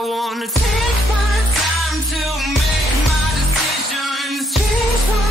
I wanna take my time to make my decisions. Change my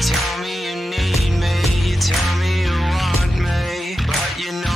tell me you need me, you tell me you want me, but you know.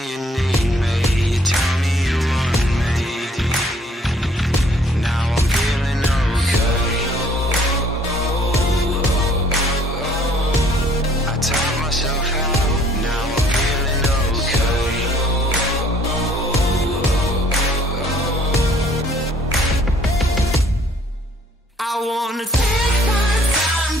Gonna take my time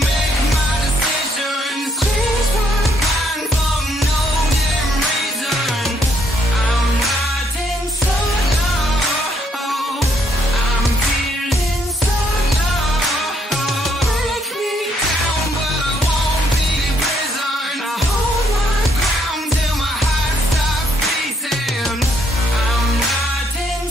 to